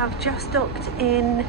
have just docked in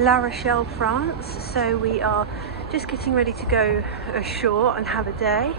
La Rochelle, France. So we are just getting ready to go ashore and have a day.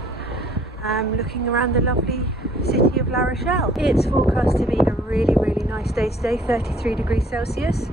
Um, looking around the lovely city of La Rochelle. It's forecast to be a really, really nice day today, 33 degrees Celsius.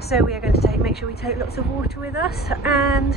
So we are going to take, make sure we take lots of water with us and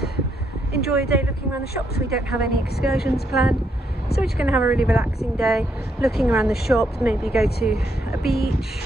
enjoy a day looking around the shops. We don't have any excursions planned. So we're just going to have a really relaxing day, looking around the shops, maybe go to a beach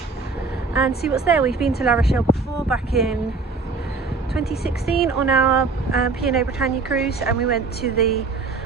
and see what's there. We've been to La Rochelle before, back in 2016 on our um, P&O Britannia cruise and we went to the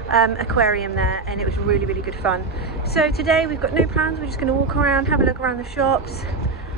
um, aquarium there and it was really really good fun. So today we've got no plans. We're just going to walk around have a look around the shops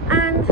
and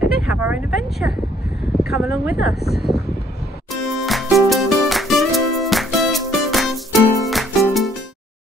then have our own adventure. Come along with us.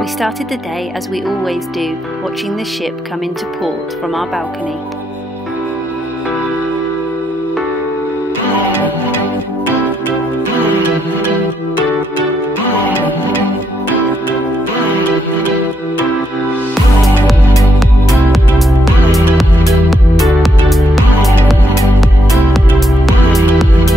We started the day as we always do watching the ship come into port from our balcony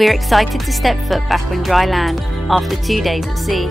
We're excited to step foot back on dry land after two days at sea.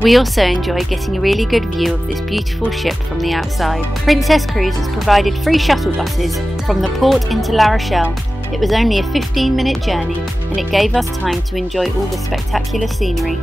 We also enjoy getting a really good view of this beautiful ship from the outside. Princess Cruises provided free shuttle buses from the port into La Rochelle. It was only a 15 minute journey and it gave us time to enjoy all the spectacular scenery.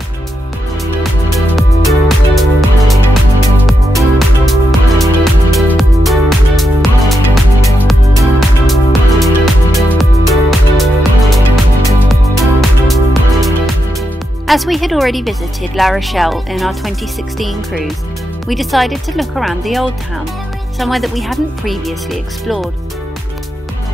As we had already visited La Rochelle in our 2016 cruise, we decided to look around the old town, somewhere that we hadn't previously explored.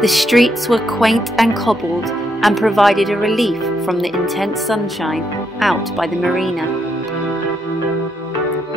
The streets were quaint and cobbled and provided a relief from the intense sunshine out by the marina.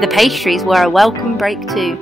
The pastries were a welcome break too.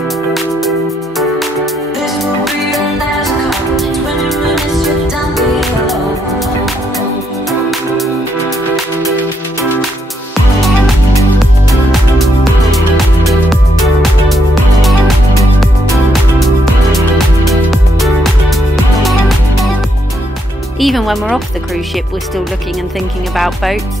Even when we're off the cruise ship, we're still looking and thinking about boats.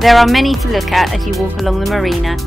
There are many to look at as you walk along the marina,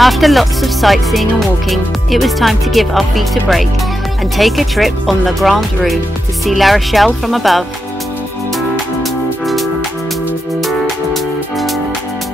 After lots of sightseeing and walking, it was time to give our feet a break and take a trip on the Grande Roue to see La Rochelle from above.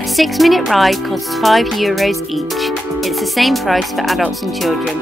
A six minute ride costs 5 euros each. It's the same price for adults and children.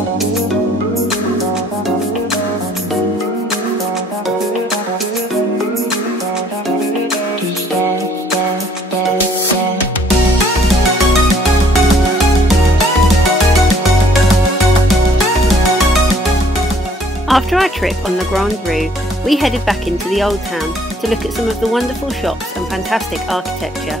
After our trip on the Grande Roue, we headed back into the old town to look at some of the wonderful shops and fantastic architecture.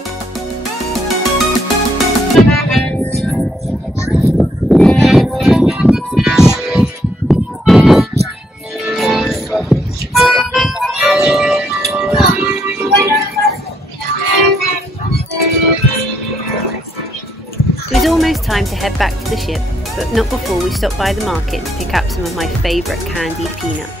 It was almost time to head back to the ship, but not before we stop by the market to pick up some of my favourite candied peanuts.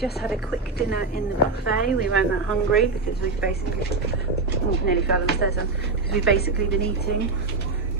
Just had a quick dinner in the buffet. We weren't that hungry because we've basically, oh, nearly fell downstairs then, because we've basically been eating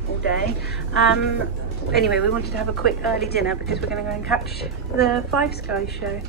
all day. Um, anyway, we wanted to have a quick early dinner because we're going to go and catch the Five Skies show.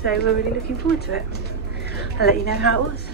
So we're really looking forward to it. I'll let you know how it was.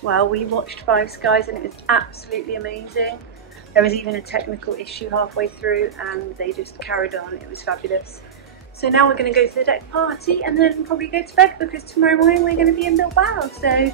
Well, we watched Five Skies and it was absolutely amazing. There was even a technical issue halfway through and they just carried on. It was fabulous. So now we're going to go to the deck party and then probably go to bed because tomorrow morning we're going to be in Bilbao. So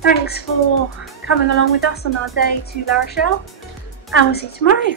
thanks for coming along with us on our day to La Rochelle and we'll see you tomorrow.